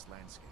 Skyrim's landscape.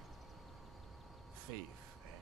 Thief, eh?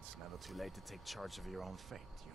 It's never too late to take charge of your own fate, you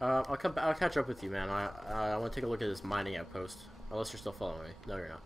know? Uh, I'll come. I'll catch up with you, man. I uh, I want to take a look at this mining outpost. Unless you're still following me. No, you're not.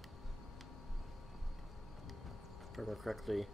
Remember correctly.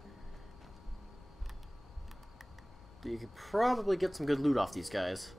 You could probably get some good loot off these guys.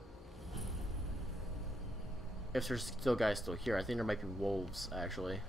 If there's still guys still here. I think there might be wolves, actually.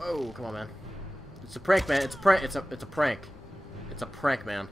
Whoa, come on, man. It's a prank, man. It's a prank. It's a it's a prank. It's a prank, man.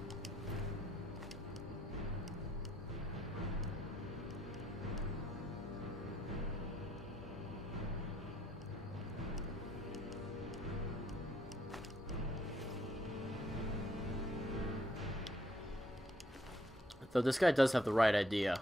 Though this guy does have the right idea.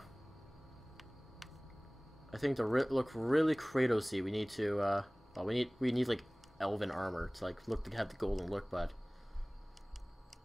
I think to re look really Kratosy, we need to, uh, well, we need, we need, like, elven armor to, like, look to have the golden look, but,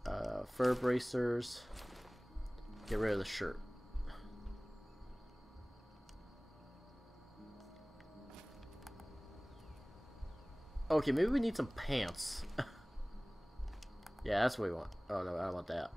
uh, fur bracers, get rid of the shirt. Okay, maybe we need some pants. yeah, that's what we want. Oh, no, I don't want that.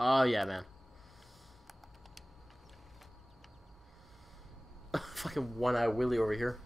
Oh, yeah, man. Fucking one-eye Willie over here.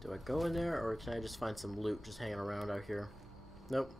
Do I go in there, or can I just find some loot just hanging around out here? Nope.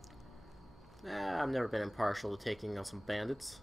Nah, I've never been impartial to taking on some bandits.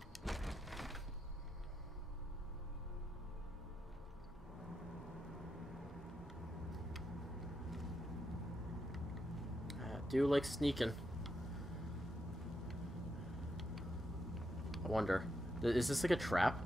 I do like sneaking. I wonder, is this like a trap?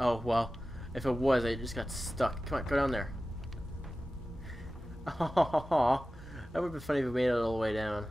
Oh, well, if it was, I just got stuck. Come on, go down there. Oh, that would have been funny if we made it all the way down.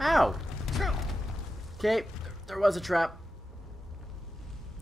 Ow! Okay, there was a trap.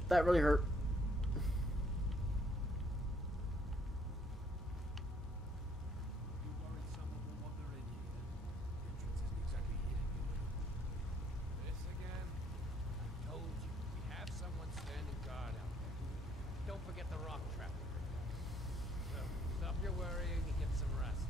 That really hurt. You worried some of them what they're in here. The entrance isn't exactly here. This again? I told you, we have someone standing guard out there. Don't forget the rock trap. So, stop your worrying and get some rest.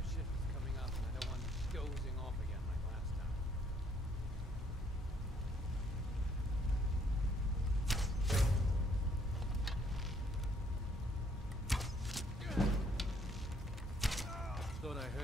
The shift is coming up and I don't want you dozing off again like last time.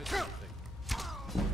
Thought something.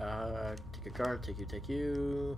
Uh, take a guard, take you, take you.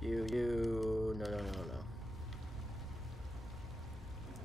You, you, no, no, no, no.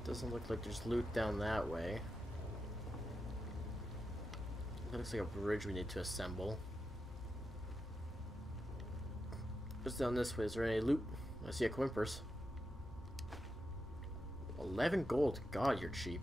Doesn't look like there's loot down that way. Looks like a bridge we need to assemble. What's down this way? Is there any loot? I see a Quimpers. 11 gold. God, you're cheap.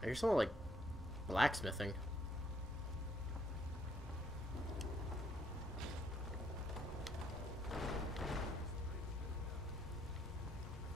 I hear someone like blacksmithing.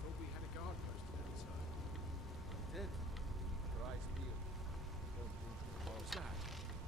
Thought we had a guard posted outside. Did. Your eyes peeled. Don't think What's that?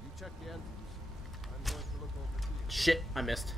You check the entrance. I'm going to look over here. Shit, I missed.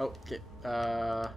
Oh. Okay. Uh.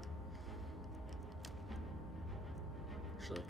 Actually.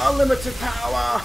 Unlimited power!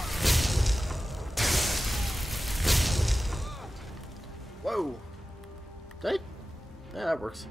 Whoa. Did I? Yeah, that works.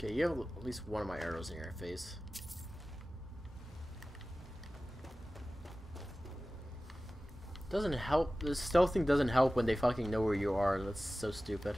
Okay, you have at least one of my arrows in your face. Doesn't help. The stealthing doesn't help when they fucking know where you are. That's so stupid.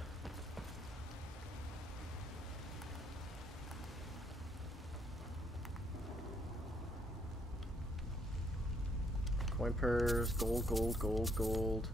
Coin purse, gold, gold, gold, gold.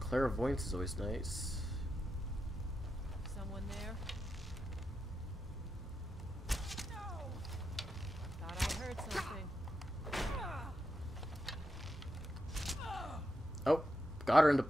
Clairvoyance is always nice. Someone there? Thought I heard something. Oh, got her in the.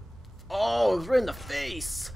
Oh, it was right in the face.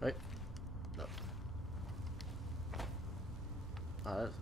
Right? No. That's.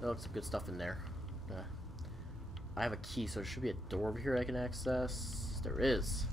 That looks some good stuff in there. Yeah. I have a key, so there should be a door over here I can access. There is.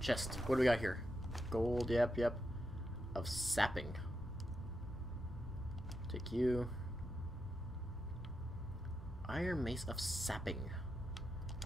Chest. What do we got here? Gold, yep, yep. Of sapping. Take you. Iron Mace of Sapping.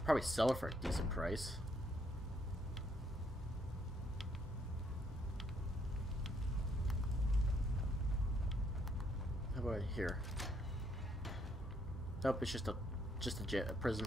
Probably sell it for a decent price. How about here? Nope, it's just a just a, a prism.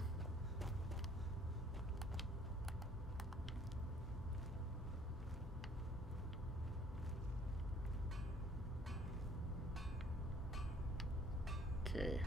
Okay.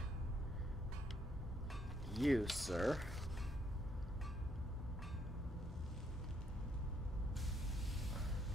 You, sir.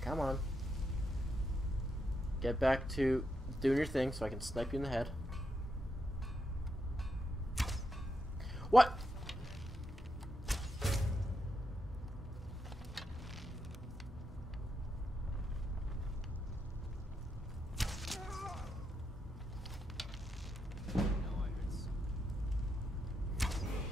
Come on. Get back to doing your thing so I can snipe you in the head. What?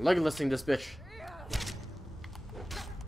Legolasing this bitch.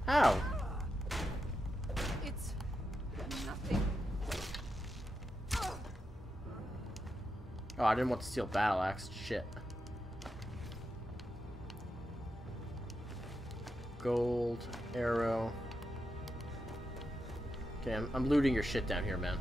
How? It's nothing. Oh, I didn't want to steal battle axe. Shit. Gold, arrow. Okay, I'm, I'm looting your shit down here, man.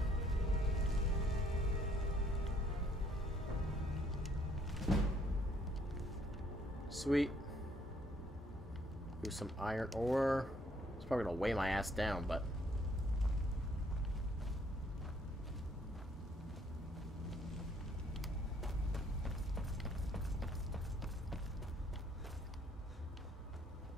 Sweet. Do some iron ore. It's probably gonna weigh my ass down, but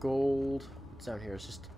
gold. What's down here? It's just.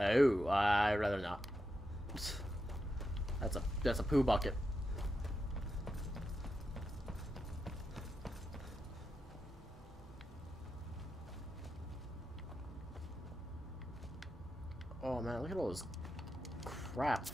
Oh, I'd rather not. That's a that's a poo bucket. Oh man, look at all this crap.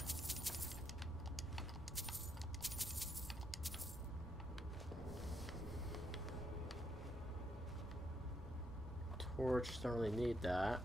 Torch, don't really need that.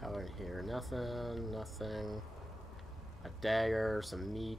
How in here? Nothing, nothing. A dagger, some meat.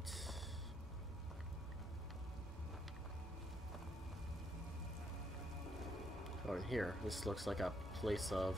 Oh, in here. This looks like a place of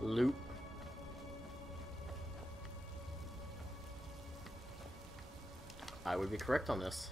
loot. I would be correct on this.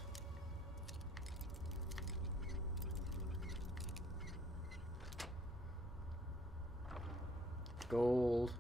Gold.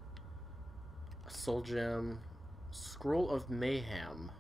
Soul gem. Scroll of Mayhem.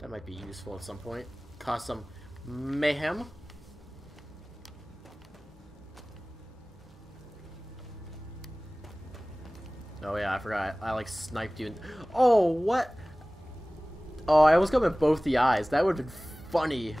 That might be useful at some point. Cause some mayhem. Oh yeah, I forgot. I, like sniped you. In... Oh what? Oh, I almost got him in both the eyes. That would have been funny.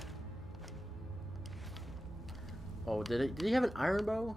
Oh, did it? Did he have an iron bow?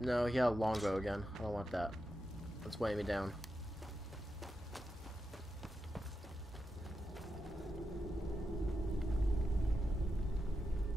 No, he had a longbow again. I don't want that. That's weighing me down.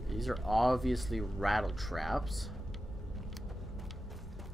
These are obviously rattle traps.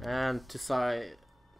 And to, Sky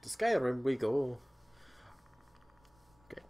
to Skyrim we go. Okay.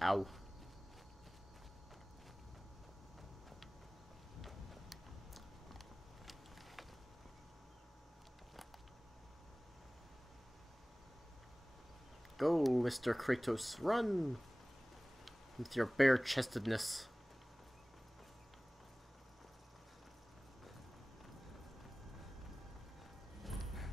Ow. Go, Mr. Kratos, run! With your bare-chestedness.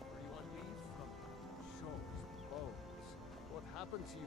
Are you on leave from Shor's bones? What happened to you?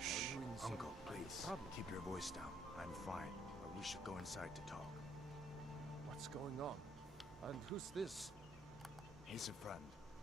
Shh, you in some Uncle, please. Keep your voice down. I'm fine, but we should go inside to talk. What's going on? And who's this? He's a friend.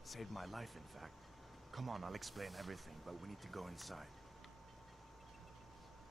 Saved my life, in fact. Come on, I'll explain everything, but we need to go inside.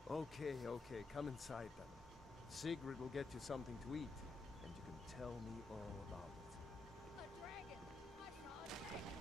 Okay, okay, come inside then. Sigrid will get you something to eat, and you can tell me all about it. A dragon! I saw a dragon!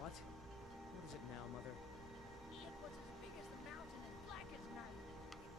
What? What is it now, Mother? It was as big as the mountain and black as night.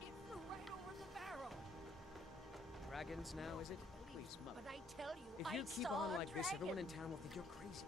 It flew right over the barrow. Dragons now, is it? Please, Please, Mother. But I tell you, If I you keep saw on a like this, everyone in town will think you're crazy.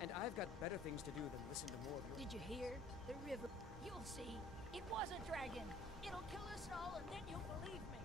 And I've got better things to do than listen to more of your... Did you hear? The river. You'll see. It was a dragon. It'll kill us all, and then you'll believe me.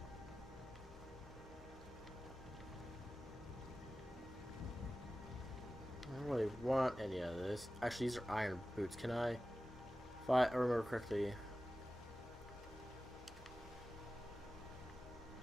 I don't really want any of this. Actually, these are iron boots. Can I, if I remember correctly,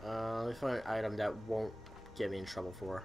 uh, let me find an item that won't get me in trouble for.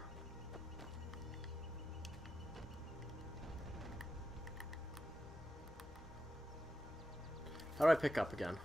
How do I pick up again?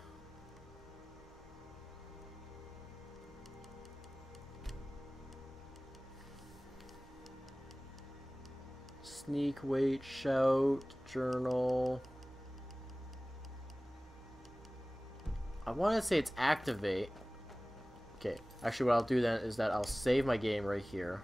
Sneak, wait, shout, journal. I want to say it's activate. Okay, actually what I'll do then is that I'll save my game right here.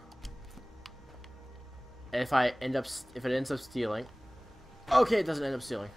And if I end up, if it ends up stealing, okay, it doesn't end up stealing.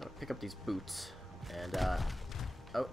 I'll pick up these boots and uh, oh,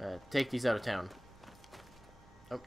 uh, take these out of town. Oh.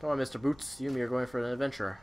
Come on, Mr. Boots. You and me are going for an adventure.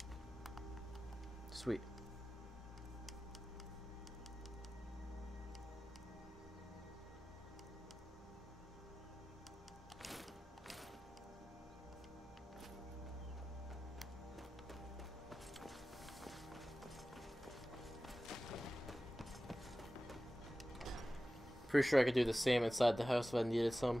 Pretty sure I could do the same inside the house if I needed some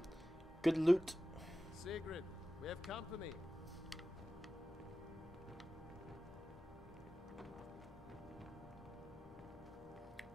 good loot. Sigrid, we have company.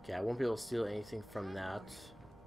Okay, I won't be able to steal anything from that.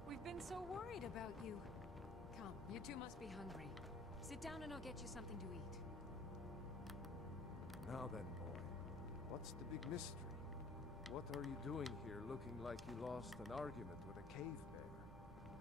We've been so worried about you. Come, you two must be hungry. Sit down and I'll get you something to eat. Now then, boy, what's the big mystery? What are you doing here looking like you lost an argument with a cave bear?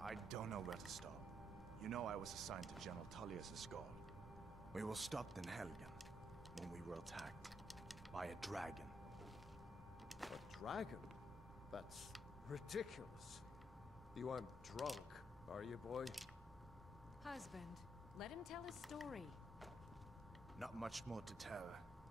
I don't know where to stop. You know I was assigned to General Tullius' guard. We were stopped in Helgen when we were attacked by a dragon. A dragon? That's ridiculous. You aren't drunk, are you, boy? Husband, let him tell his story. Not much more to tell.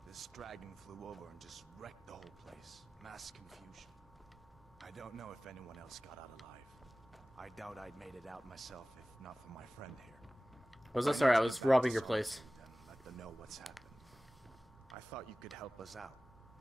This dragon flew over and just wrecked the whole place. Mass confusion. I don't know if anyone else got out alive. I doubt I'd made it out myself if not for my friend here. Was that I sorry? I was robbing your place. Let them know what's happened. I thought you could help us out.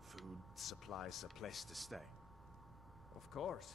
Food, supplies, a place to stay. Of course.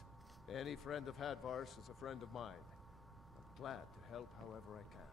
Any friend of Hadvar's is a friend of mine. I'm glad to help however I can.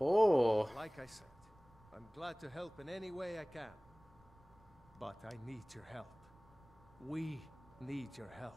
Oh, Like I said, I'm glad to help in any way I can. But I need your help. We need your help.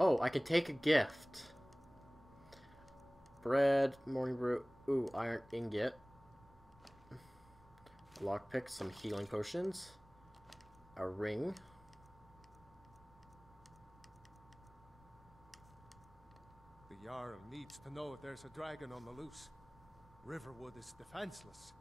Oh, I can take a gift. Bread, morning brew. Ooh, iron ingot. Lockpick, some healing potions. A ring. The Jarl needs to know if there's a dragon on the loose. Riverwood is defenseless.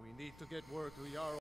We need to get word to Jarl